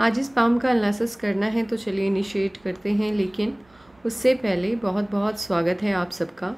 आज इस पाम का एनालिसिस करना है तो चलिए इनिशिएट करते हैं, लेकिन उससे पहले बहुत बहुत स्वागत है आप सबका।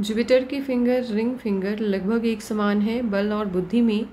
जुपिटर की फिंगर रिंग फिंगर लगभग एक समान है, बल और बुद्धि में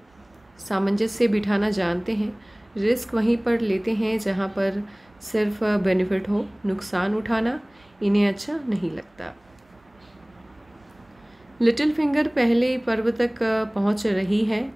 सामंजस्य बिठाना जानते हैं। रिस्क वहीं पर लेते हैं जहाँ पर सिर्फ़ बेनिफिट हो, नुकसान उठाना, इन्हें अच्छा नहीं लगता। लिटिल फिंगर पहले पर्व तक पहुँच रही है।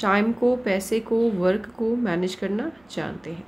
टाइम को, पैसे को, वर्क को मैनेज करना जानते हैं।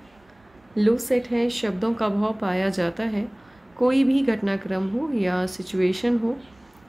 लो सेट है, शब्दों का भाव पाया जाता है। कोई भी घटनाक्रम हो या सिचुएशन हो,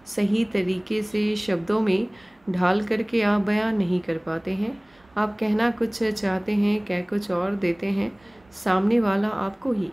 सही तरीके से शब्दों में ढाल करके आप बयान नहीं कर पाते हैं। आप कहना कुछ चाहते हैं, कह कुछ और देते हैं। सामने वाला आपको ही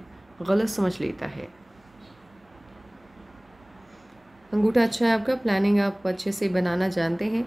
गलत समझ लेता है। अंगूठा अच्छा है आपका प्लानिंग आप अच्छे से बनाना जानते हैं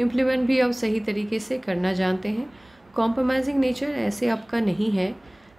इम्प्लीमेंट भी आप सही तरीके से करना जानते हैं। कॉम्प्रोमाइजिंग नेचर ऐसे आपका नहीं है,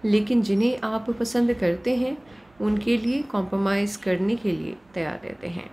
लेकिन जिन्हें आप पसंद करते हैं, उनके लिए कॉम्प्रोमाइज़ करने के लिए तैयार रहते हैं।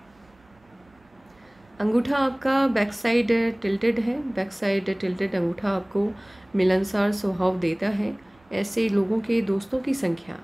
अंगूठा आपका बैक साइड टिल्टेड है बैक साइड टिल्टेड अंगूठा आपको मिलनसार स्वभाव देता है, ऐसे लोगों के दोस्तों की संख्या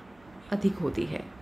अधिक होती है।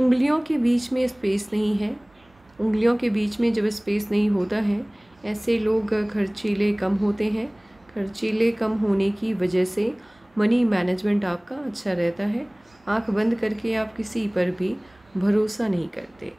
उंगलियों के बीच में स्पेस नहीं है। उंगलियों के बीच में जब स्पेस नहीं होता है, ऐसे लोग खर्चीले कम होते हैं। खर्चीले कम होने की वजह से मनी मैनेजमेंट आपका अच्छा रहता है। आँख बंद करके आप किसी पर भी भरोसा नहीं करते।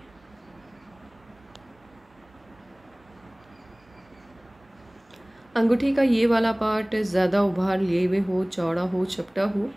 अंगूठी का ये वाला पार्ट ज़्यादा उभार लिए हुए हो, चौड़ा हो, चपटा हो,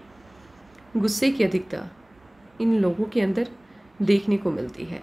गुस्से की अधिकता इन लोगों के अंदर देखने को मिलती है।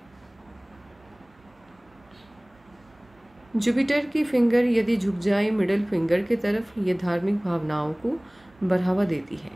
जुपिटर की फिंगर यदि झुक जाए, मिडल फिंगर की तरफ़ ये धार्मिक भावनाओं को बढ़ावा देती है।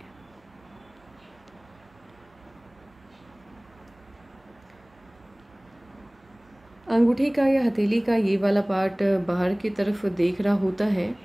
अंगूठे का या हथेली का ये वाला पार्ट बाहर की तरफ़ देख रहा होता है।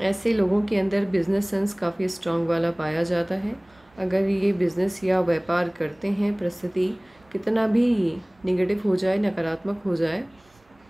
ऐसे लोगों के अंदर बिज़नेस सेंस काफ़ी स्ट्रांग वाला पाया जाता है। अगर ये बिज़नेस या व्यापार करते हैं परिस्थिति कितना भी निगेटिव हो जाए, नकारात्मक हो जाए,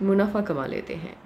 मुनाफा कमा लेते हैं।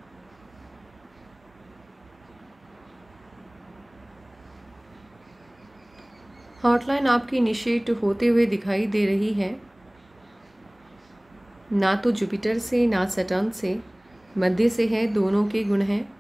हॉटलाइन आपकी इनिशिएट होते हुए दिखाई दे रही है। ना तो जुपिटर से, ना सटर्न से, मध्य से है, दोनों के गुण हैं।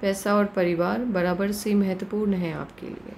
पैसा और परिवार बराबर से महत्वपूर्ण है आपके लिए।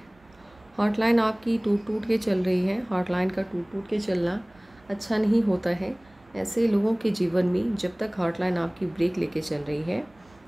हॉटलाइन आपकी टूट टूट के चल रही है। हॉटलाइन का टूट टूट के चलना अच्छा नहीं होता है। ऐसे लोगों के जीवन में जब तक हॉटलाइन आपकी ब्रेक लेके चल रही है,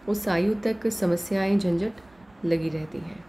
उस आयु तक समस्याएँ झंझट लगी रहती हैं।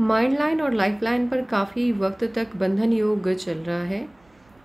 माइंड लाइन और लाइफ लाइन पर काफ़ी वक्त तक बंधन योग चल रहा है।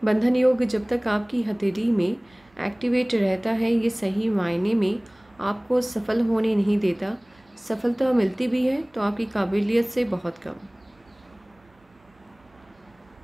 बंधन योग जब तक आपकी हथेली में एक्टिवेट रहता है, ये सही मायने में आपको सफल होने नहीं देता। सफलता मिलती भी है तो आपकी काबिलियत से बहुत कम।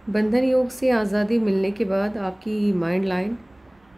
बंधन योग से आज़ादी मिलने के बाद आपकी माइंड लाइन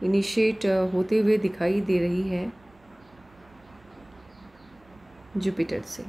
इनिशिएट होते हुए दिखाई दे रही है जुपिटर से।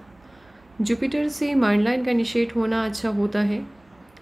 जुपिटर से माइंड लाइन का इनिशिएट होना अच्छा होता है।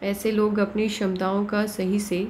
ऐसे लोग अपनी क्षमताओं का सही से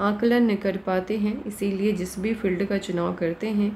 आकलन कर पाते हैं, इसीलिए जिस भी फ़ील्ड का चुनाव करते हैं,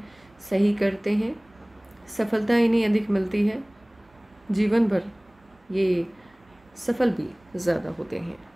सही करते हैं, सफलता इन्हें अधिक मिलती है। जीवन भर ये सफल भी ज़्यादा होते हैं।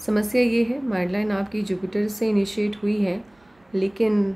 समस्या ये है माइंडलाइन आपकी जुपिटर से इनिशिएट हुई है, लेकिन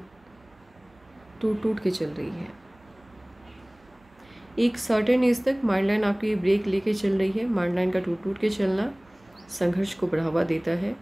टूट टूट के चल रही है। एक सर्टेन एज तक माइंडलाइन आपकी ब्रेक लेके चल रही है। माइंडलाइन का टूट टूट के चलना संघर्ष को बढ़ावा देता है।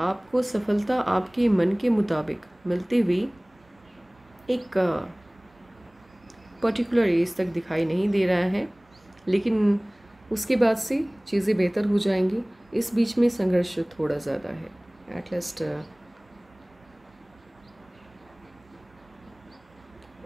आपको सफलता आपके मन के मुताबिक मिलती हुई एक पर्टिकुलर एज तक दिखाई नहीं दे रहा है, लेकिन उसके बाद से चीज़ें बेहतर हो जाएँगी। इस बीच में संघर्ष थोड़ा ज़्यादा है। एटलीस्ट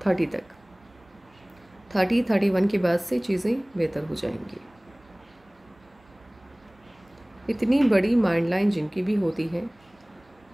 थर्टी तक। थर्टी थर्टी वन के बाद से चीज़ें बेहतर हो जाएँगी। इतनी बड़ी माइंड लाइन जिनकी भी होती है,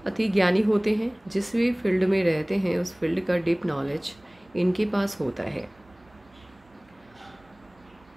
अति ज्ञानी होते हैं, जिस भी फ़ील्ड में रहते हैं, उस फ़ील्ड का डीप नॉलेज इनके पास होता है।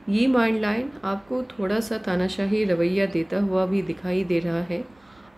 ये माइंड लाइन आपको थोड़ा सा तानाशाही रवैया देता हुआ भी दिखाई दे रहा है।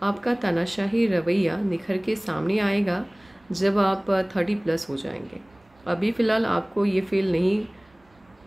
आपका तानाशाही रवैया निखर के सामने आएगा जब आप थर्टी प्लस हो जाएँगे। अभी फ़िलहाल आपको ये फील नहीं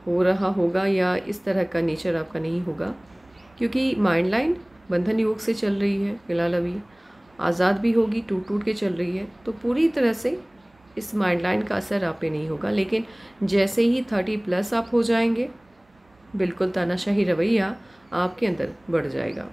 हो रहा होगा या इस तरह का नेचर आपका नहीं होगा, क्योंकि माइंड लाइन बंधन योग से चल रही है फ़िलहाल अभी। आज़ाद भी होगी टूट टूट के चल रही है तो पूरी तरह से इस माइंड लाइन का असर आप पे नहीं होगा। लेकिन जैसे ही थर्टी प्लस आप हो जाएँगे बिल्कुल तानाशाही रवैया आपके अंदर बढ़ जाएगा।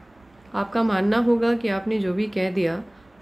आपका मानना होगा कि आपने जो भी कह दिया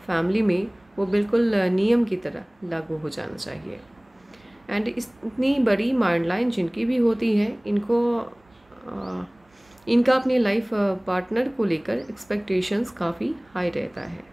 फैमिली में वो बिल्कुल नियम की तरह लागू हो जाना चाहिए। एंड इतनी बड़ी माइंड लाइन जिनकी भी होती है इनको आ, इनका अपने लाइफ पार्टनर को लेकर एक्सपेक्टेशंस काफ़ी हाई रहता है।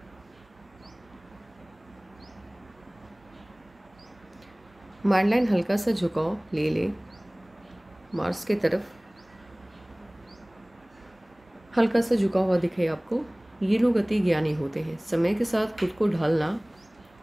माइंड लाइन हल्का सा झुकाव ले ले। मार्स के तरफ़ हल्का सा झुका हुआ दिखे आपको। ये लोग अति ज्ञानी होते हैं। समय के साथ खुद को ढालना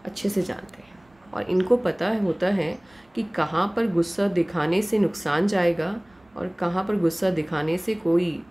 अच्छे से जानते हैं। और इनको पता होता है कि कहाँ पर गुस्सा दिखाने से नुकसान जाएगा और कहाँ पर गुस्सा दिखाने से कोई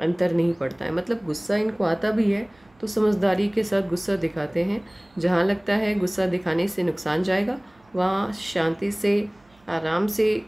अंतर नहीं पड़ता है। मतलब गुस्सा इनको आता भी है तो समझदारी के साथ गुस्सा दिखाते हैं। जहाँ लगता है गुस्सा दिखाने से नुकसान जाएगा, वहाँ शांति से, आराम से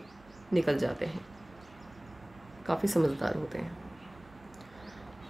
निकल जाते हैं। काफ़ी समझदार होते हैं।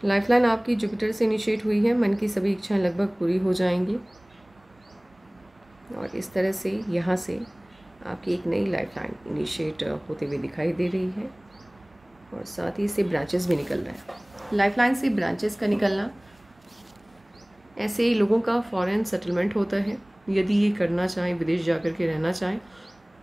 लाइफलाइन आपकी जुपिटर से इनिशिएट हुई है। मन की सभी इच्छाएँ लगभग पूरी हो जाएँगी। और इस तरह से यहाँ से आपकी एक नई लाइफलाइन इनिशिएट होते हुए दिखाई दे रही है। और साथ ही इससे ब्रांचेस भी निकल रहा है। लाइफलाइन से ब्रांचेस का निकलना, ऐसे ही लोगों का फॉरेन सेटलमेंट होता है। यदि ये करना चाहें, विदेश जाकर के रहना चाहें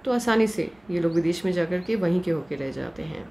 तो आसानी से ये लोग विदेश में जाकर के वहीं के होके रह जाते हैं।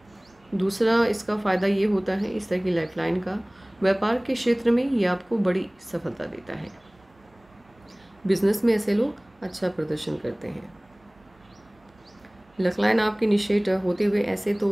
दूसरा इसका फ़ायदा ये होता है इस तरह की लाइफलाइन का, व्यापार के क्षेत्र में ये आपको बड़ी सफलता देता है। बिज़नेस में ऐसे लोग अच्छा प्रदर्शन करते हैं। लकलाइन आपके निषेध होते हुए ऐसे तो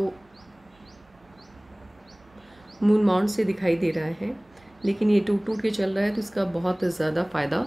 मून माउंट से दिखाई दे रहा है, लेकिन ये टूट टूट के चल रहा है तो इसका बहुत ज़्यादा फ़ायदा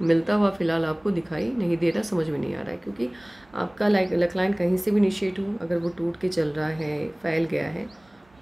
मिलता हुआ फ़िलहाल आपको दिखाई नहीं दे रहा, समझ में नहीं आ रहा है, क्योंकि आपका लाइक लकलाइन कहीं से भी इनिशिएट हो, अगर वो टूट के चल रहा है, फैल गया है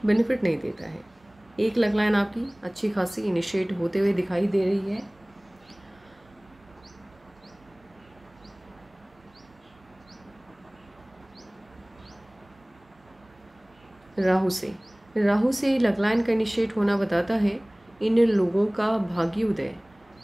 बेनिफिट नहीं देता है। एक लकलाइन आपकी अच्छी खासी इनिशिएट होते हुए दिखाई दे रही है। राहु से। राहु से लकलाइन का इनिशिएट होना बताता है, इन लोगों का भाग्योदय।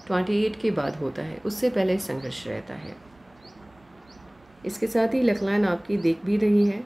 28 के बाद होता है, उससे पहले संघर्ष रहता है। इसके साथ ही लखलाइन आपकी देख भी रही है।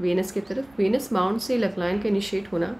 वेनस की तरफ़, वेनस माउंट से लखलाइन का इनिशिएट होना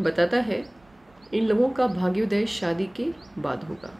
बताता है, इन लोगों का भाग्योदय शादी के बाद होगा।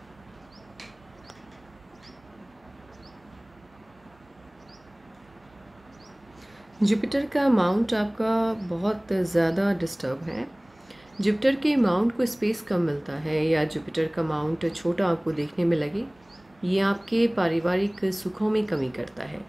जुपिटर का माउंट आपका बहुत ज़्यादा डिस्टर्ब है। जुपिटर के माउंट को स्पेस कम मिलता है या जुपिटर का माउंट छोटा आपको देखने में लगे, ये आपके पारिवारिक सुखों में कमी करता है।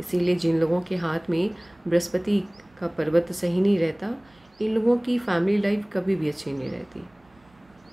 इसीलिए जिन लोगों के हाथ में बृहस्पति का पर्वत सही नहीं रहता, इन लोगों की फैमिली लाइफ कभी भी अच्छी नहीं रहती।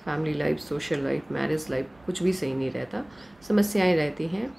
Family life social life marriage life कुछ भी सही नहीं रहता, समस्याएँ रहती हैं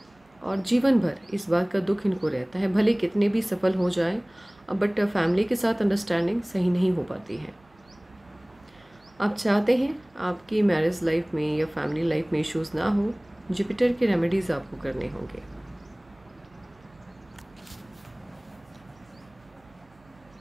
और जीवन भर इस बात का दुख इनको रहता है, भले कितने भी सफल हो जाए बट फैमिली के साथ अंडरस्टैंडिंग सही नहीं हो पाती है। आप चाहते हैं आपकी मैरिज लाइफ में या फैमिली लाइफ में इश्यूज़ ना हो जुपिटर के रेमेडीज़ आपको करने होंगे।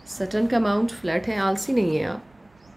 सटन का अमाउंट फ्लैट है, आलसी नहीं है आप।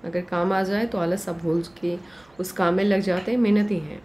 अगर काम आ जाए तो आलस आप भूल के उस काम में लग जाते हैं, मेहनत ही। हैं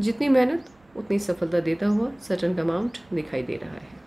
जितनी मेहनत, उतनी सफलता देता हुआ सटन का अमाउंट दिखाई दे रहा है।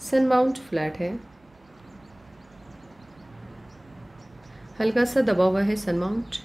सन माउंट फ्लैट है। हल्का सा दबा हुआ है सन माउंट।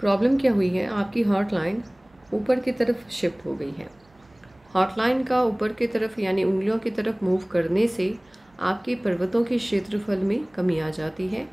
प्रॉब्लम क्या हुई है? आपकी हॉट लाइन ऊपर की तरफ़ शिफ्ट हो गई है। हॉट लाइन का ऊपर की तरफ़ यानी उंगलियों की तरफ़ मूव करने से आपके पर्वतों के क्षेत्रफल में कमी आ जाती है।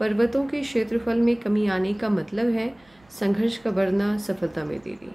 पर्वतों के क्षेत्रफल में कमी आने का मतलब है संघर्ष का बढ़ना सफलता में देरी,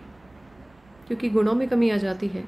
क्योंकि गुणों में कमी आ जाती है।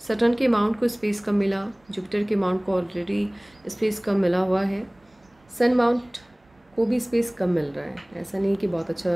सटन के माउंट को स्पेस कम मिला, जुपिटर के माउंट को ऑलरेडी स्पेस कम मिला हुआ है। सन माउंट को भी स्पेस कम मिल रहा है। ऐसा नहीं कि बहुत अच्छा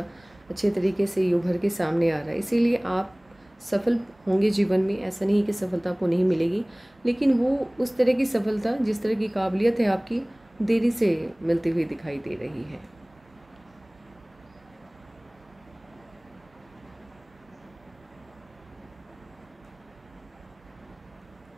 अच्छे तरीके से ये उभर के सामने आ रहा है। इसीलिए आप सफल होंगे जीवन में। ऐसा नहीं कि सफलता आपको नहीं मिलेगी, लेकिन वो उस तरह की सफलता, जिस तरह की काबिलियत है आपकी, देरी से मिलती हुई दिखाई दे रही है।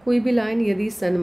कोई भी लाइन यदि सन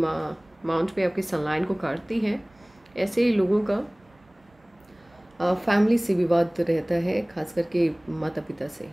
माउंट पे आपकी सन लाइन को काटती है ऐसे ही लोगों का फैमिली से विवाद रहता है, खास करके माता पिता से।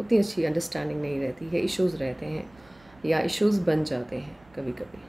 उतनी अच्छी अंडरस्टैंडिंग नहीं रहती है इश्यूज़ रहते हैं, या इश्यूज़ बन जाते हैं कभी कभी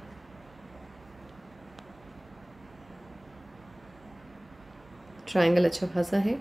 ट्रायंगल अच्छा खासा है।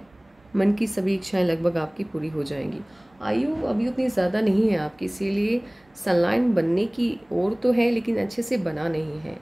मन की सभी इच्छाएँ लगभग आपकी पूरी हो जाएँगी। आयु अभी उतनी ज़्यादा नहीं है आपकी, इसीलिए सनलाइन बनने की ओर तो है, लेकिन अच्छे से बना नहीं है।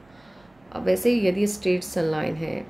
अब वैसे ही यदि स्ट्रेट सनलाइन है,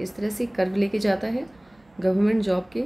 इस तरह से कर्व लेके जाता है। गवर्नमेंट जॉब के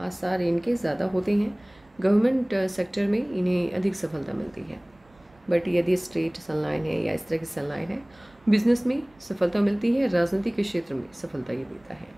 आसार इनके ज़्यादा होते हैं। गवर्नमेंट सेक्टर में इन्हें अधिक सफलता मिलती है। बट यदि स्ट्रेट सनलाइन है या इस तरह की सनलाइन है, बिज़नेस में सफलता मिलती है, राजनीति के क्षेत्र में सफलता ये देता है।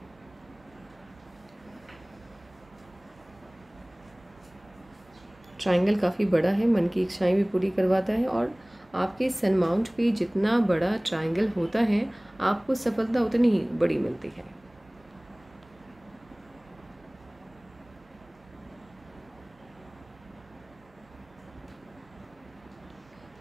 ट्रायंगल काफ़ी बड़ा है, मन की इच्छाएँ भी पूरी करवाता है और आपके सन माउंट पे जितना बड़ा ट्रायंगल होता है, आपको सफलता उतनी ही बड़ी मिलती है।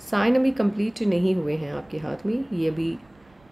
साइन अभी कंप्लीट नहीं हुए हैं आपके हाथ में, ये अभी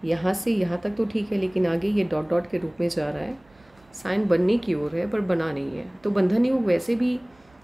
यहाँ से यहाँ तक तो ठीक है, लेकिन आगे ये डॉट डॉट के रूप में जा रहा है। साइन बनने की ओर है, पर बना नहीं है। तो बंधन योग वैसे भी,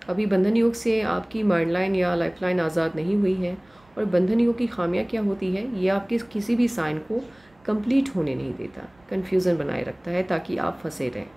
अभी बंधन योग से आपकी माइंड लाइन या लाइफ लाइन आज़ाद नहीं हुई है और बंधन योग की खामियाँ क्या होती है, ये आपके किसी भी साइन को कंप्लीट होने नहीं देता कन्फ्यूज़न बनाए रखता है ताकि आप फंसे रहें।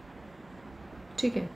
ठीक है?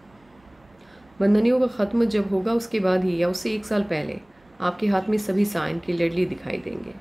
बंधन योग ख़त्म जब होगा उसके बाद ही या उससे एक साल पहले आपके हाथ में सभी साइन क्लियरली दिखाई देंगे।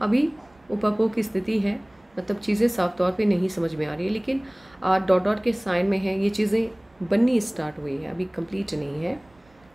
अभी उपापो की स्थिति है मतलब चीज़ें साफ़ तौर पे नहीं समझ में आ रही है, लेकिन डॉट डॉट के साइन में है, ये चीज़ें बननी स्टार्ट हुई है, अभी कंप्लीट नहीं है,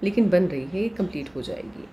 लेकिन बन रही है, ये कंप्लीट हो जाएगी।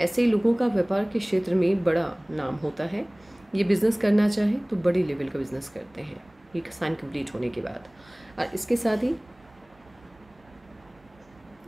ऐसे लोगों का व्यापार के क्षेत्र में बड़ा नाम होता है। ये बिज़नेस करना चाहे तो बड़े लेवल का बिज़नेस करते हैं। ये साइन कंप्लीट होने के बाद। और इसके साथ ही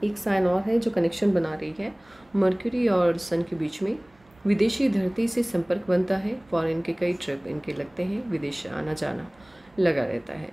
एक साइन और है जो कनेक्शन बना रही है। मर्क्यूरी और सन के बीच में विदेशी धरती से संपर्क बनता है। फॉरेन के कई ट्रिप इनके लगते हैं। विदेश आना जाना लगा रहता है।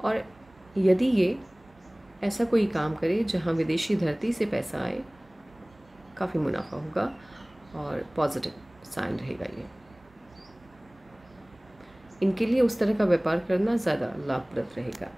और यदि ये ऐसा कोई काम करे जहाँ विदेशी धरती से पैसा आए काफ़ी मुनाफा होगा और पॉजिटिव साइन रहेगा ये। इनके लिए उस तरह का व्यापार करना ज़्यादा लाभप्रद रहेगा।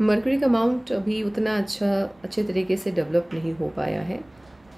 मरकरी का अमाउंट अभी उतना अच्छा अच्छे तरीके से डेवलप नहीं हो पाया है।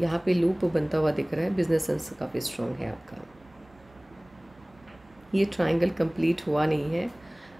यहाँ पे लूप बनता हुआ दिख रहा है। बिज़नेस सेंस काफ़ी स्ट्रॉन्ग है आपका। ये ट्रायंगल कंप्लीट हुआ नहीं है।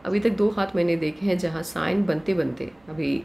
अभी तक दो हाथ मैंने देखे हैं जहाँ साइन बनते बनते अभी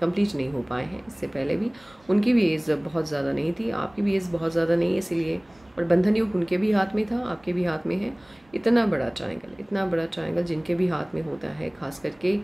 कंप्लीट नहीं हो पाए हैं, इससे पहले भी। उनकी भी एज बहुत ज़्यादा नहीं थी, आपकी भी एज बहुत ज़्यादा नहीं है इसीलिए। और बंधन योग उनके भी हाथ में था, आपके भी हाथ में है। इतना बड़ा ट्रायंगल इतना बड़ा ट्रायंगल जिनके भी हाथ में होता है, खास करके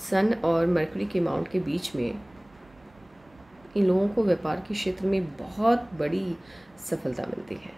सन और मरकरी के माउंट के बीच में। इन लोगों को व्यापार के क्षेत्र में बहुत बड़ी सफलता मिलती है,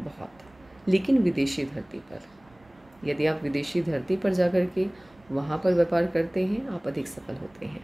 बहुत। लेकिन विदेशी धरती पर, यदि आप विदेशी धरती पर जा कर के वहाँ पर व्यापार करते हैं, आप अधिक सफल होते हैं।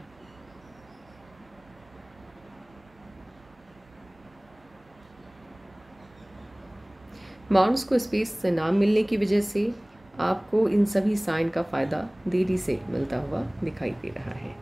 माउंट्स को स्पेस से नाम मिलने की वजह से आपको इन सभी साइन का फ़ायदा देरी से मिलता हुआ दिखाई दे रहा है।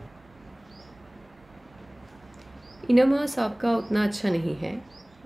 इनमास आपका उतना अच्छा नहीं है।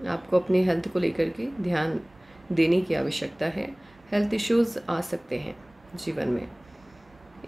आपको अपने हेल्थ को लेकर के ध्यान देने की आवश्यकता है। हेल्थ इश्यूज़ आ सकते हैं जीवन में।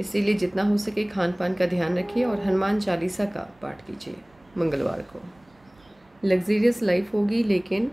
इसीलिए जितना हो सके खान पान का ध्यान रखिए और हनुमान चालीसा का पाठ कीजिए मंगलवार को। लग्जीरियस लाइफ होगी लेकिन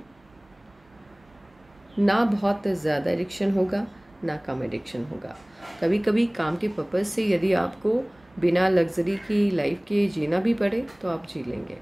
ना बहुत ज़्यादा एडिक्शन होगा, ना कम एडिक्शन होगा। कभी कभी काम के पर्पज़ से यदि आपको बिना लग्जरी की लाइफ के जीना भी पड़े तो आप जी लेंगे।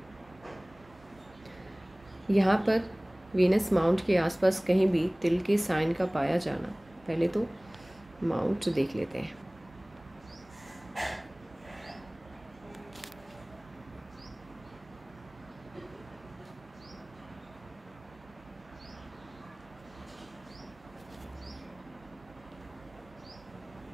यहाँ पर वीनस माउंट के आसपास कहीं भी तिल के साइन का पाया जाना, पहले तो माउंट देख लेते हैं।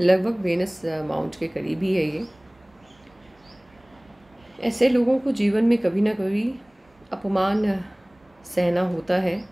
लगभग वेनस माउंट के करीब ही है ये। ऐसे लोगों को जीवन में कभी ना कभी अपमान सहना होता है।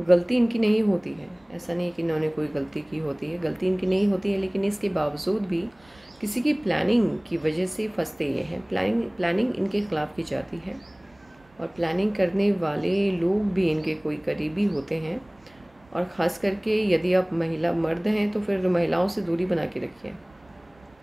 गलती इनकी नहीं होती है। ऐसा नहीं कि इन्होंने कोई गलती की होती है। गलती इनकी नहीं होती है, लेकिन इसके बावजूद भी किसी की प्लानिंग की वजह से फंसते ये हैं। प्लानिंग प्लानिंग इनके ख़िलाफ़ की जाती है। और प्लानिंग करने वाले लोग भी इनके कोई करीबी होते हैं। और ख़ास करके यदि आप महिला मर्द हैं तो फिर महिलाओं से दूरी बना के रखिए।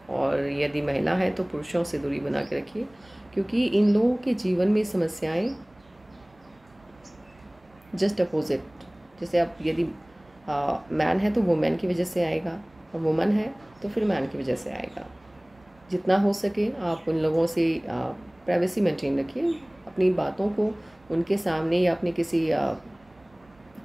और यदि महिला है तो पुरुषों से दूरी बना के रखिए, क्योंकि इन लोगों के जीवन में समस्याएँ जस्ट अपोजिट जैसे आप यदि मैन है तो वो मैन की वजह से आएगा, और वुमन है तो फिर मैन की वजह से आएगा। जितना हो सके आप उन लोगों से प्राइवेसी मेंटेन रखिए। अपनी बातों को उनके सामने या अपने किसी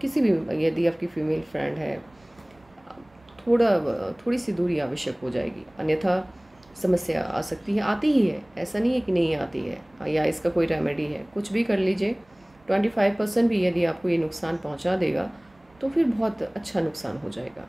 किसी भी, यदि आपकी फीमेल फ्रेंड है, थोड़ा, थोड़ी सी दूरी आवश्यक हो जाएगी। अन्यथा समस्या आ सकती है, आती ही है। ऐसा नहीं है कि नहीं आती है, या इसका कोई रेमेडी है। कुछ भी कर लीजिए। ट्वेंटी फाइव परसेंट भी यदि आपको ये नुकसान पहुँचा देगा तो फिर बहुत अच्छा नुकसान हो जाएगा।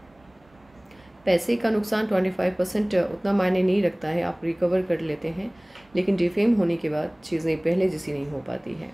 पैसे का नुकसान ट्वेंटी फाइव परसेंट उतना मायने नहीं रखता है। आप रिकवर कर लेते हैं, लेकिन डिफेम होने के बाद चीज़ें पहले जैसी नहीं हो पाती हैं।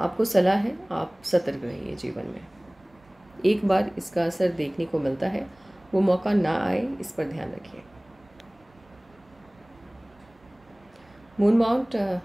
आपको सलाह है, आप सतर्क रहिए जीवन में। एक बार इसका असर देखने को मिलता है, वो मौका ना आए, इस पर ध्यान रखिए। मून माउंट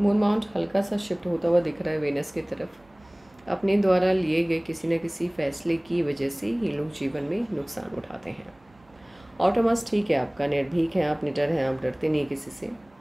मून माउंट हल्का सा शिफ्ट होता हुआ दिख रहा है वेनस की तरफ़। अपने द्वारा लिए गए किसी न किसी फैसले की वजह से ये लोग जीवन में नुकसान उठाते हैं। ऑटोमस ठीक है आपका, निर्भीक है, आप निडर हैं, आप डरते नहीं किसी से।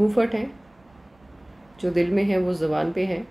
मुफट है, जो दिल में है, वो ज़बान पे है।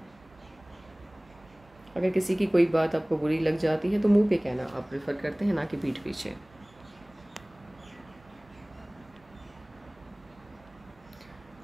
अगर किसी की कोई बात आपको बुरी लग जाती है तो मुँह पे कहना, आप प्रेफर करते हैं ना कि पीठ पीछे।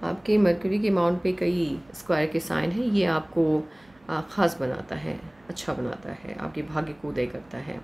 आपके मरकरी के अमाउंट पे कई स्क्वायर के साइन हैं, ये आपको ख़ास बनाता है अच्छा बनाता है, आपके भाग्य को उदय करता है,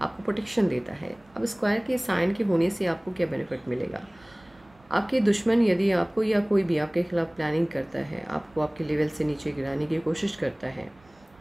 आपको प्रोटेक्शन देता है। अब स्क्वायर के साइन के होने से आपको क्या बेनिफिट मिलेगा? आपके दुश्मन यदि आपको या कोई भी आपके खिलाफ़ प्लानिंग करता है, आपको आपके लेवल से नीचे गिराने की कोशिश करता है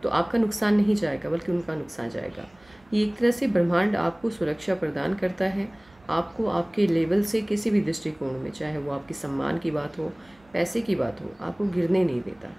तो आपका नुकसान नहीं जाएगा, बल्कि उनका नुकसान जाएगा। ये एक तरह से ब्रह्मांड आपको सुरक्षा प्रदान करता है। आपको आपके लेवल से किसी भी दृष्टिकोण में, चाहे वो आपके सम्मान की बात हो, पैसे की बात हो, आपको गिरने नहीं देता।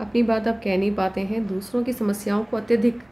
अपनी बात आप कह नहीं पाते हैं, दूसरों की समस्याओं को अत्यधिक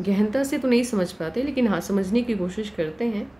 गहनता से तो नहीं समझ पाते, लेकिन हाँ समझने की कोशिश करते हैं।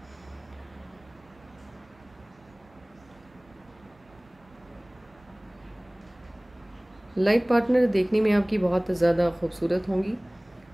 लाइफ पार्टनर देखने में आपकी बहुत ज़्यादा खूबसूरत होंगी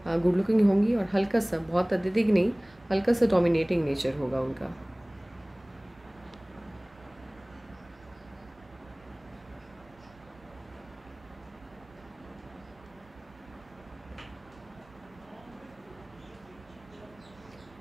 गुड लुकिंग होंगी और हल्का सा, बहुत अत्यधिक नहीं, हल्का सा डोमिनेटिंग नेचर होगा उनका।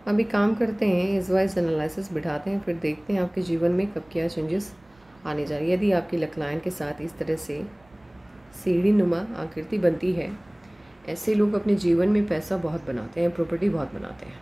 अभी काम करते हैं, इस वाइज एनालिसिस बिठाते हैं, फिर देखते हैं आपके जीवन में कब क्या चेंजेस आने जा रही है। यदि आपकी लकलाइन के साथ इस तरह से सीढ़ी नुमा आकृति बनती है, ऐसे लोग अपने जीवन में पैसा बहुत बनाते हैं प्रॉपर्टी बहुत बनाते हैं।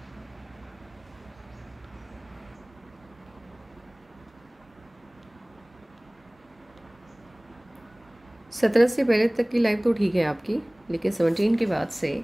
सत्रह से पहले तक की लाइफ तो ठीक है आपकी, लेकिन सेवनटीन के बाद से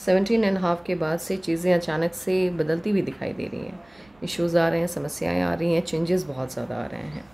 सेवनटीन एंड हाफ़ के बाद से चीज़ें अचानक से बदलती हुई दिखाई दे रही हैं। इश्यूज़ आ रहे हैं, समस्याएँ आ रही हैं, चेंजेस बहुत ज़्यादा आ रहे हैं।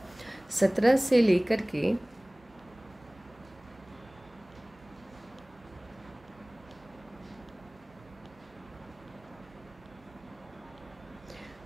सत्रह से लेकर के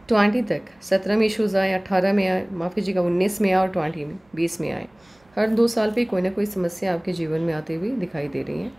ट्वेंटी तक सत्रह में इशूज़ आए अट्ठारह में आए, माफ़ कीजिएगा, उन्नीस में आए और ट्वेंटी में, बीस में आए। हर दो साल पे कोई ना कोई समस्या आपके जीवन में आती हुई दिखाई दे रही है,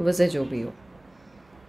वजह जो भी हो।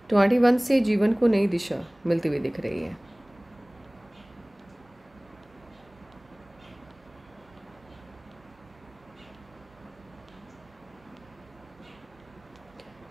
ट्वेंटी वन से जीवन को नई दिशा मिलती हुई दिख रही है।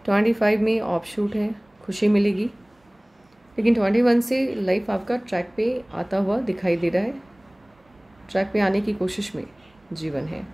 ट्वेंटी फाइव में ऑफ़ शूट है, खुशी मिलेगी। लेकिन ट्वेंटी वन से लाइफ आपका ट्रैक पे आता हुआ दिखाई दे रहा है। ट्रैक पे आने की कोशिश में जीवन है।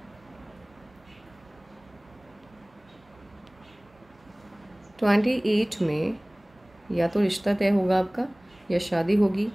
ट्वेंटी एट में या तो रिश्ता तय होगा आपका या शादी होगी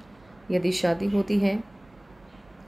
यदि शादी होती है।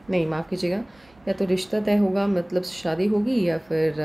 नहीं माफ़ कीजिएगा या तो रिश्ता तय होगा मतलब शादी होगी या फिर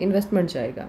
इन्वेस्टमेंट जाएगा।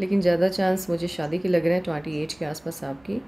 लेकिन ज़्यादा चांस मुझे शादी के लग रहे हैं ट्वेंटी एज के आसपास आपकी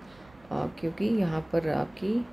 आ, क्योंकि यहाँ पर आपकी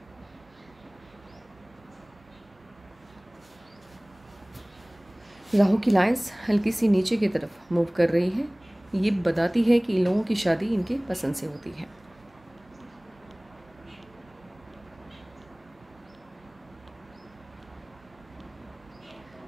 राहु की लाइंस हल्की सी नीचे की तरफ़ मूव कर रही है। ये बताती है कि इन लोगों की शादी इनके पसंद से होती है।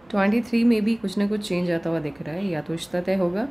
ट्वेंटी थ्री में भी कुछ ना कुछ चेंज आता हुआ दिख रहा है, या तो रिश्ता तय होगा,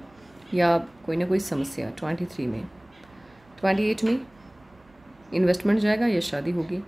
या कोई ना कोई समस्या ट्वेंटी थ्री में। ट्वेंटी एट में इन्वेस्टमेंट जाएगा या शादी होगी।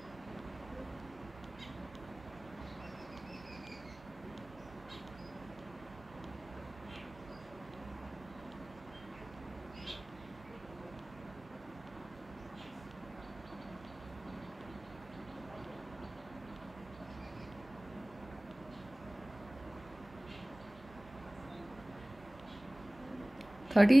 थर्टी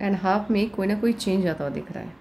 एंड हाफ़ में कोई ना कोई चेंज आता हुआ दिख रहा है।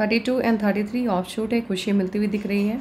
Thirty two and thirty three off shoot है, खुशी मिलती हुई दिख रही है।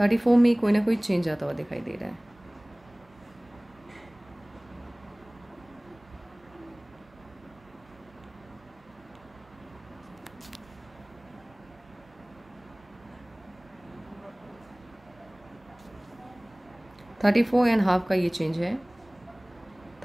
थर्टी फोर में कोई ना कोई चेंज आता हुआ दिखाई दे रहा है। थर्टी फोर एंड हाफ़ का ये चेंज है।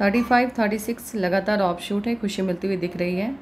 थर्टी फाइव, थर्टी सिक्स लगातार ऑफ़ शूट है, खुशी मिलती हुई दिख रही है।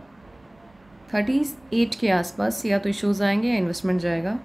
थर्टी एट के आसपास या तो इशूज़ आएँगे या इन्वेस्टमेंट जाएगा।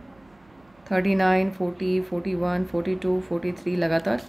Thirty nine, forty forty one, forty two, forty three लगातार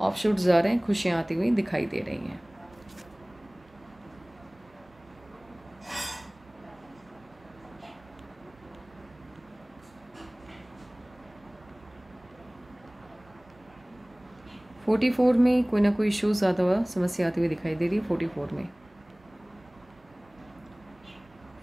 ऑफ़ शूट जा रहे हैं, खुशियाँ आती हुई दिखाई दे रही हैं। फोर्टी फोर में कोई ना कोई इशूज़ आता हुआ, समस्या आती हुई दिखाई दे रही है फोर्टी फोर में।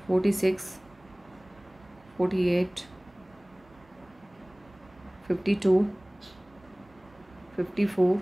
Forty six, forty eight, fifty two, fifty four,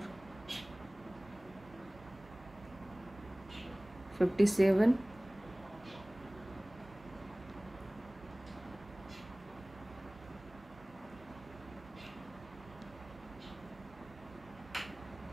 fifty seven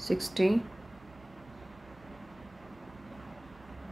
sixty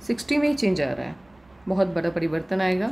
sixty में ही चेंज आ रहा है। बहुत बड़ा परिवर्तन आएगा।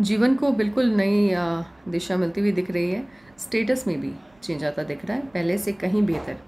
जीवन को बिल्कुल नई दिशा मिलती हुई दिख रही है। स्टेटस में भी चेंज आता दिख रहा है। पहले से कहीं बेहतर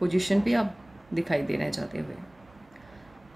पोजीशन पे आप दिखाई दे रहे जाते हुए।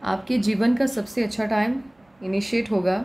आपके जीवन का सबसे अच्छा टाइम इनिशिएट होगा।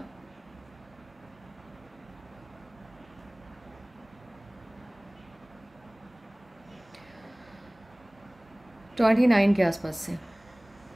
ट्वेंटी नाइन के आसपास से।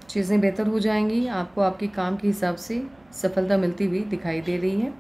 चीज़ें बेहतर हो जाएँगी, आपको आपके काम के हिसाब से सफलता मिलती हुई दिखाई दे रही है।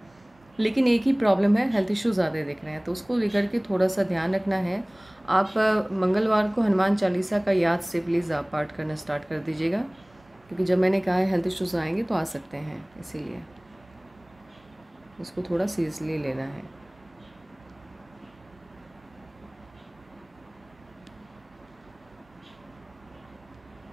लेकिन एक ही प्रॉब्लम है हेल्थ इशू ज़्यादा दिख रहे हैं। तो उसको लेकर के थोड़ा सा ध्यान रखना है। आप मंगलवार को हनुमान चालीसा का याद से प्लीज़ आप पाठ करना स्टार्ट कर दीजिएगा। क्योंकि जब मैंने कहा है हेल्थ इश्यूज़ आएँगे तो आ सकते हैं, इसीलिए। उसको थोड़ा सीरियसली लेना है।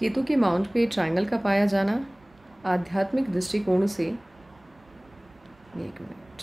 केतु के माउंट पे ट्रायंगल का पाया जाना आध्यात्मिक दृष्टिकोण से एक मिनट।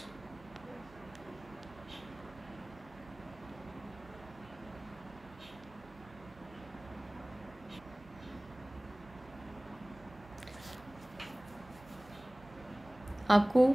आपको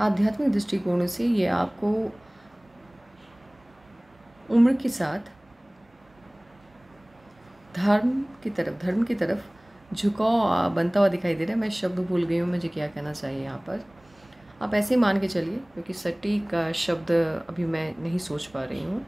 आध्यात्मिक दृष्टिकोण से ये आपको उम्र के साथ धर्म की तरफ़, धर्म की तरफ़ झुकाव बनता हुआ दिखाई दे रहा है। मैं शब्द भूल गई हूँ, मुझे क्या कहना चाहिए यहाँ पर। आप ऐसे ही मान के चलिए, क्योंकि सटीक का शब्द अभी मैं नहीं सोच पा रही हूँ।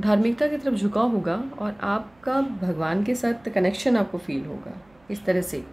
धार्मिकता की तरफ़ झुकाव होगा और आपका भगवान के साथ कनेक्शन आपको फील होगा। इस तरह से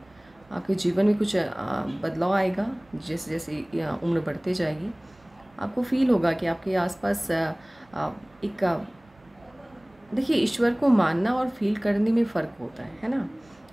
आपके जीवन में कुछ बदलाव आएगा, जैसे जैसे उम्र बढ़ते जाएगी। आपको फील होगा कि आपके आसपास एक देखिए, ईश्वर को मानना और फील करने में फ़र्क होता है है ना?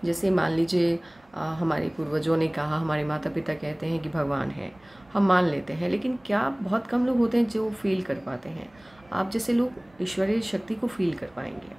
जैसे मान लीजिए हमारे पूर्वजों ने कहा, हमारे माता पिता कहते हैं कि भगवान है, हम मान लेते हैं, लेकिन क्या बहुत कम लोग होते हैं जो फील कर पाते हैं? आप जैसे लोग ईश्वरीय शक्ति को फील कर पाएँगे।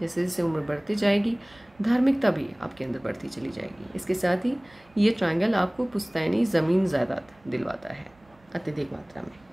जैसे जैसे उम्र बढ़ती जाएगी, धार्मिकता भी आपके अंदर बढ़ती चली जाएगी। इसके साथ ही ये ट्रायंगल आपको पुस्तैनी ज़मीन ज़्यादा दिलवाता है, अत्यधिक मात्रा में।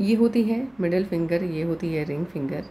ये होती है मिडिल फिंगर ये होती है रिंग फिंगर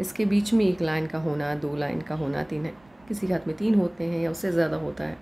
इसके बीच में एक लाइन का होना, दो लाइन का होना, तीन है, किसी के हाथ में तीन होते हैं या उससे ज़्यादा होता है।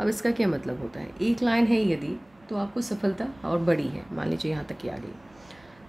अब इसका क्या मतलब होता है? एक लाइन है यदि तो आपको सफलता और बड़ी है, मान लीजिए यहाँ तक की आ गई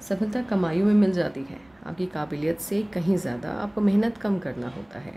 सफलता कमाइयों में मिल जाती है। आपकी काबिलियत से कहीं ज़्यादा आपको मेहनत कम करना होता है।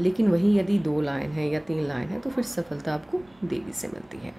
लेकिन वही यदि दो लाइन है या तीन लाइन है तो फिर सफलता आपको देवी से मिलती है।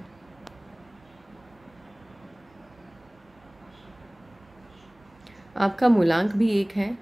आपका मूलांक भी एक है।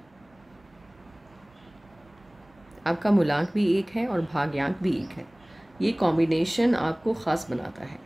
आपका मूलांक भी एक है और भाग्यांक भी एक है। ये कॉम्बिनेशन आपको ख़ास बनाता है।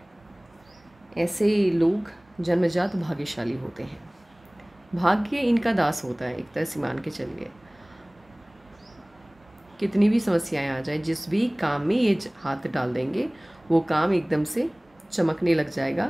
ऐसे लोग जन्मजात भाग्यशाली होते हैं। भाग्य इनका दास होता है एक तरह से मान के चलिए। कितनी भी समस्याएँ आ जाए, जिस भी काम में ये हाथ डाल देंगे, वो काम एकदम से चमकने लग जाएगा।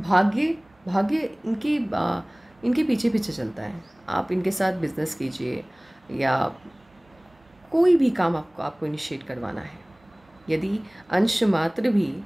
भाग्य भाग्य इनकी इनके पीछे पीछे चलता है। आप इनके साथ बिज़नेस कीजिए या कोई भी काम आपको आपको इनिशिएट करवाना है। यदि अंश मात्र भी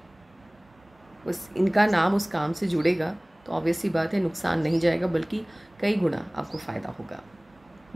उस, इनका नाम उस काम से जुड़ेगा तो ऑब्वियसली बात है, नुकसान नहीं जाएगा, बल्कि कई गुना आपको फ़ायदा होगा।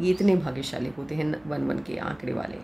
ये इतने भाग्यशाली होते हैं वन वन के आंकड़े वाले।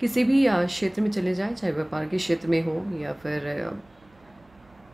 किसी भी क्षेत्र में चले जाए, चाहे व्यापार के क्षेत्र में हो या फिर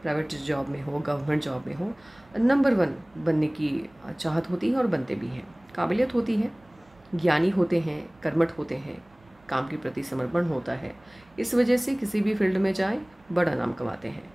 प्राइवेट जॉब में हो गवर्नमेंट जॉब में हो नंबर वन बनने की चाहत होती है और बनते भी हैं। काबिलियत होती है, ज्ञानी होते हैं, कर्मठ होते हैं, काम के प्रति समर्पण होता है। इस वजह से किसी भी फ़ील्ड में जाए, बड़ा नाम कमाते हैं।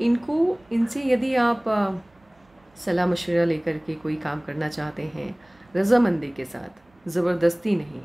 इनको, इनसे यदि आप सलाह मशवरा लेकर के कोई काम करना चाहते हैं, रजामंदी के साथ, ज़बरदस्ती नहीं,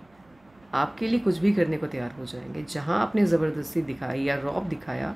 आपके लिए कुछ भी करने को तैयार हो जाएँगे। जहाँ आपने ज़बरदस्ती दिखाई या रॉब दिखाया,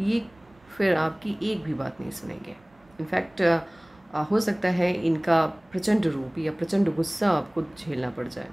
ये फिर आपकी एक भी बात नहीं सुनेंगे। इनफैक्ट हो सकता है इनका प्रचंड रूप या प्रचंड गुस्सा आपको झेलना पड़ जाए।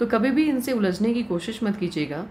तो कभी भी इनसे उलझने की कोशिश मत कीजिएगा।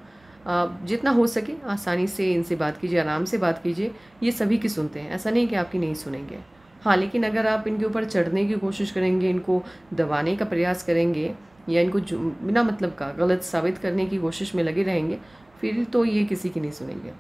जितना हो सके आसानी से इनसे बात कीजिए, आराम से बात कीजिए, ये सभी की सुनते हैं। ऐसा नहीं कि आपकी नहीं सुनेंगे। हाँ लेकिन अगर आप इनके ऊपर चढ़ने की कोशिश करेंगे, इनको दबाने का प्रयास करेंगे या इनको बिना मतलब का गलत साबित करने की कोशिश में लगे रहेंगे, फिर तो ये किसी की नहीं सुनेंगे।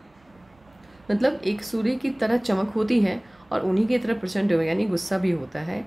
मतलब एक सूर्य की तरह चमक होती है और उन्हीं की तरह प्रचंड यानी गुस्सा भी होता है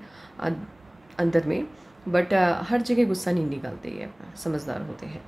अंदर में बट हर जगह गुस्सा नहीं निकालते ये समझदार होते हैं।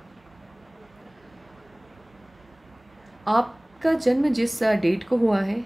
आपका जन्म जिस डेट को हुआ है?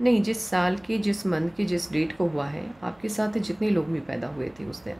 नहीं, जिस साल के, जिस मंथ के, जिस डेट को हुआ है, आपके साथ जितने लोग भी पैदा हुए थे उस दिन,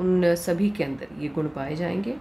उन सभी के अंदर ये गुण पाए जाएँगे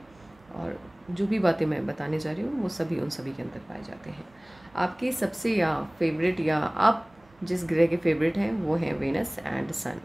और जो भी बातें मैं बताने जा रही हूँ, वो सभी उन सभी के अंदर पाए जाते हैं। आपके सबसे, या फेवरेट या आप जिस ग्रह के फेवरेट हैं, वो हैं वेनस एंड सन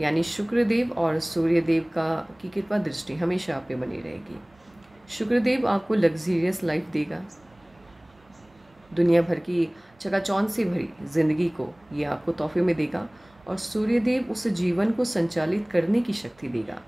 यानी शुक्रदेव और सूर्यदेव का, की कृपा दृष्टि हमेशा आप पे बनी रहेगी। शुक्रदेव आपको लग्जीरियस लाइफ देगा। दुनिया भर की चकाचौंध से भरी ज़िंदगी को ये आपको तोहफे में देगा और सूर्यदेव उस जीवन को संचालित करने की शक्ति देगा।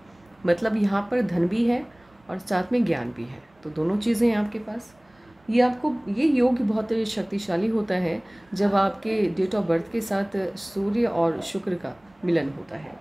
मतलब यहाँ पर धन भी है और साथ में ज्ञान भी है। तो दोनों चीज़ें हैं आपके पास। ये आपको, ये योग बहुत शक्तिशाली होता है जब आपके डेट ऑफ़ बर्थ के साथ सूर्य और शुक्र का मिलन होता है।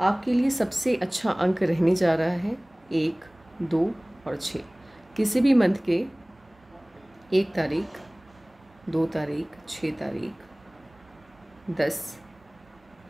आपके लिए सबसे अच्छा अंक रहने जा रहा है एक, दो और छः किसी भी मंथ के एक तारीख, दो तारीख छः तारीख, दस,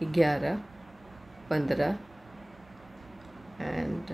ग्यारह, पंद्रह एंड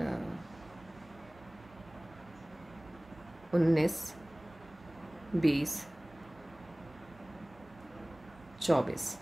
उन्नीस बीस, चौबीस।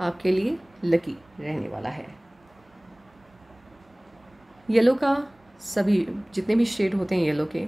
आपके लिए लकी रहने वाला है। येलो का सभी, जितने भी शेड होते हैं येलो के,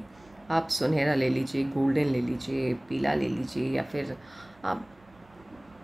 आप सुनहरा ले लीजिए गोल्डन ले लीजिए, पीला ले लीजिए, या फिर आप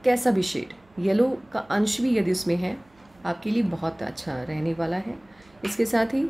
कैसा भी शेड येलो का अंश भी यदि उसमें है, आपके लिए बहुत अच्छा रहने वाला है। इसके साथ ही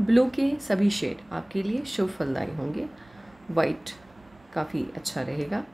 ब्लू के सभी शेड आपके लिए शुभ फलदायी होंगे। वाइट काफ़ी अच्छा रहेगा।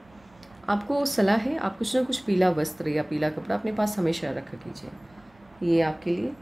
आपको सलाह है, आप कुछ ना कुछ पीला वस्त्र या पीला कपड़ा अपने पास हमेशा रखा कीजिए। ये आपके लिए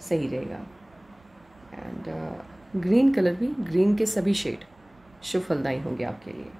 सही रहेगा। एंड ग्रीन कलर भी ग्रीन के सभी शेड शुभ फलदायी होंगे आपके लिए।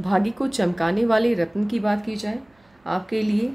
भाग्य को चमकाने वाले रत्न की बात की जाए, आपके लिए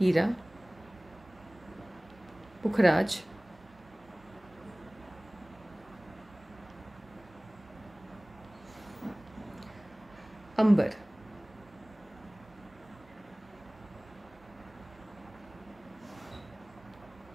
हीरा पुखराज अंबर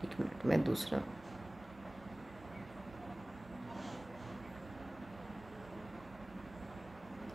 एक मिनट, मैं दूसरा।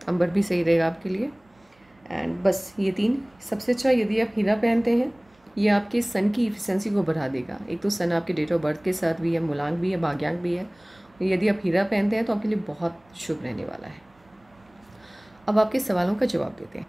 अंबर भी सही रहेगा आपके लिए। एंड बस ये तीन। सबसे अच्छा यदि आप हीरा पहनते हैं ये आपके सन की इफिशेंसी को बढ़ा देगा। एक तो सन आपके डेट ऑफ़ बर्थ के साथ भी है, मूलांक भी है, भाग्यांक भी है। यदि आप हीरा पहनते हैं तो आपके लिए बहुत शुभ रहने वाला है। अब आपके सवालों का जवाब देते हैं।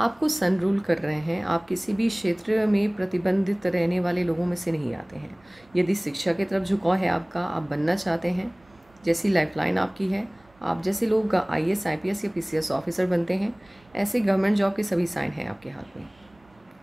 आपको सन रूल कर रहे हैं, आप किसी भी क्षेत्र में प्रतिबंधित रहने वाले लोगों में से नहीं आते हैं। यदि शिक्षा की तरफ़ झुकाव है आपका, आप बनना चाहते हैं, जैसी लाइफलाइन आपकी है, आप जैसे लोग I S, I P S या पी सी एस ऑफिसर बनते हैं, ऐसे गवर्नमेंट जॉब के सभी साइन हैं आपके हाथ में।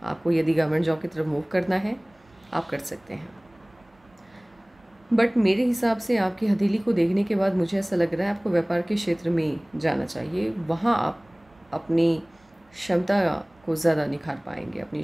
आपको यदि गवर्नमेंट जॉब की तरफ़ मूव करना है, आप कर सकते हैं। बट मेरे हिसाब से आपकी हथेली को देखने के बाद मुझे ऐसा लग रहा है आपको व्यापार के क्षेत्र में जाना चाहिए। वहाँ आप अपनी क्षमता को ज़्यादा निखार पाएँगे। अपनी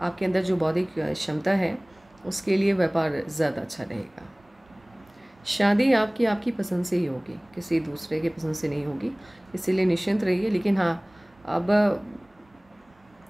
आपके अंदर जो बौद्धिक क्षमता है, उसके लिए व्यापार ज़्यादा अच्छा रहेगा। शादी आपकी आपकी पसंद से ही होगी, किसी दूसरे के पसंद से नहीं होगी। इसीलिए निश्चिंत रहिए, लेकिन हाँ अब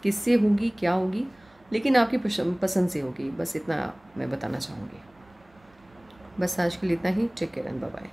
किससे होगी, क्या होगी, लेकिन आपकी पसंद से होगी। बस इतना मैं बताना चाहूँगी। बस आज के लिए इतना ही। Take care and bye